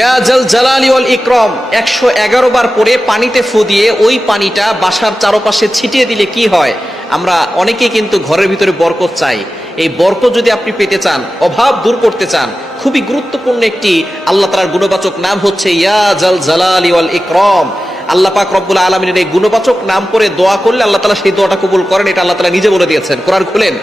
ইয়াজাল জালালি ওয়াল ইকরম, একশো এগারো বার পরে পানিতে ফু ওই পানিটা বাসার চারপাশে ছিটিয়ে দিলে কি হয়? আমরা অনেকেই কিন্তু ঘরের ভিতরে বরকত চাই। এই বরকত যদি আপনি পেতে চান, অভাব দূর করতে চান, খুবই গুরুত্বপূর্ণ একটি আল্লাহ তালার গুণবাচক নাম হচ্ছে ইয়াজাল জালালি ওয়াল ইকরম। আল্লাহ পাক রব্বুল আলমিনের এই গুণবাচক নাম করে দোয়া করলে আল্লাহ তালা সেই দোয়াটা কবুল করেন, এটা আল্লাহ তালা নিজে বলে দিয়েছেন। কোরআন খুলেন,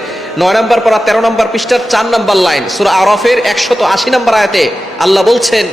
নয় নম্বর পড়া তেরো নম্বর পৃষ্ঠার চার নম্বর লাইন, সুরা আরফের একশত আশি নম্বর আয়াতে আল্লাহ বলছেন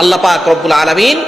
আল্লাহ পাক রব্বুল আলামিন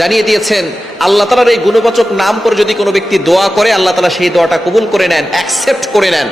জানিয়ে দিয়েছেন, আল্লাহ তালার এই গুণবাচক নাম করে যদি কোনো ব্যক্তি দোয়া করে, আল্লাহ তালা সেই দোয়াটা কবুল করে নেন অ্যাকসেপ্ট করে নেন।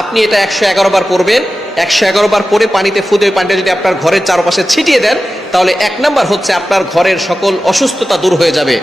আপনি এটা একশো এগারো বার পড়বেন, একশো এগারো বার পরে পানিতে ফুদে পানিটা যদি আপনার ঘরের চারপাশে ছিটিয়ে দেন, তাহলে এক নাম্বার হচ্ছে আপনার ঘরের সকল অসুস্থতা দূর হয়ে যাবে।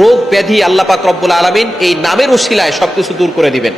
রোগ ব্যাধি আল্লাহ পাক রব্বুল আলমিন এই নামের উশিলায় সবকিছু দূর করে দিবেন।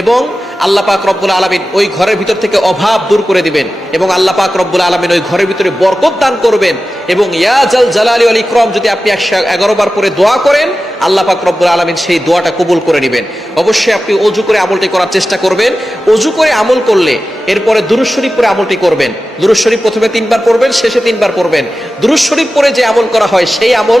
এবং আল্লাহ পাক রব্বুল আলমিন ওই ঘরের ভিতর থেকে অভাব দূর করে দিবেন এবং আল্লাহ পাক রব্বুল আলমিন ওই ঘরের ভিতরে বরকত দান করবেন। এবং ইয়াজাল জালালি আল ইকরম, যদি আপনি একশো এগারো বার পরে দোয়া করেন, আল্লাহ পাক রব্বুল আলমিন সেই দোয়াটা কবুল করে নেবেন। অবশ্যই আপনি অজু করে আমলটি করার চেষ্টা করবেন। অজু করে আমল করলে এরপরে দুরুজ শরীফ পরে আমলটি করবেন। দুরুজ শরীফ প্রথমে তিনবার পড়বেন, শেষে তিনবার পড়বেন। দুরুজ শরীফ পরে যে আমল করা হয়, সেই আমল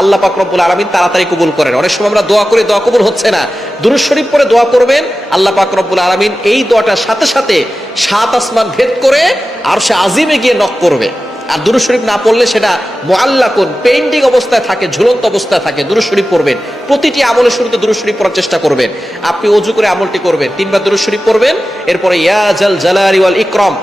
আল্লাহ পাক রব্বুল আলমিন তাড়াতাড়ি কবুল করেন। অনেক সময় আমরা দোয়া করে, দোয়া কবুল হচ্ছে না। দুরুজ শরীফ পরে দোয়া করবেন, আল্লাহ পাক রব্বুল আলমিন এই দোয়াটার সাথে সাথে সাত আসমান ভেদ করে আর সে আজিমে গিয়ে নখ করবে। আর দুরু শরীফ না পড়লে সেটা মোয়াল্লাকুন পেন্ডিং অবস্থায় থাকে, ঝুলন্ত অবস্থায় থাকে। দুরু শরীফ পড়বেন। প্রতিটি আমলের শুরুতে দুরু শরীফ পড়ার চেষ্টা করবেন। আপনি অজু করে আমলটি করবেন। তিনবার দুরু শরীফ পড়বেন। এরপরে ইয়াজাল জালারি ওয়াল ইকরম,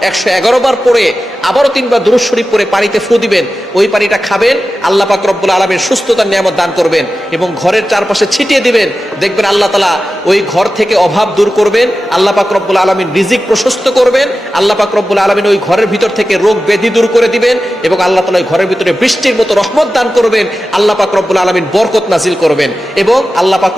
একশো এগারো বার পরে আবারও তিনবার দুরুজ শরীফ পরে পানিতে ফু দিবেন। ওই পানিটা খাবেন, আল্লাহ পাক রব্বুল আলমের সুস্থতার নিয়ামত দান করবেন এবং ঘরের চারপাশে ছিটিয়ে দিবেন। দেখবেন আল্লাহ তালা ওই ঘর থেকে অভাব দূর করবেন, আল্লাহ পাক রব্বুল আলমিন রিজিক প্রশস্ত করবেন, আল্লাহ পাক রব্বুল আলমিন ওই ঘরের ভিতর থেকে রোগ ব্যাধি দূর করে দিবেন এবং আল্লাহ তালা ওই ঘরের ভিতরে বৃষ্টির মতো রহমত দান করবেন, আল্লাহ পাক রব্বুল আলমিন বরকত নাজিল করবেন এবং আল্লাহ পাক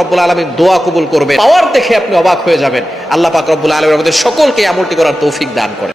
রব্বুল আলমিন দোয়া কবুল করবেন। পাওয়ার দেখে আপনি অবাক হয়ে যাবেন। আল্লাহ পাক রব্বুল আলমিন আমাদের সকলকে আমলটি করার তৌফিক দান করেন।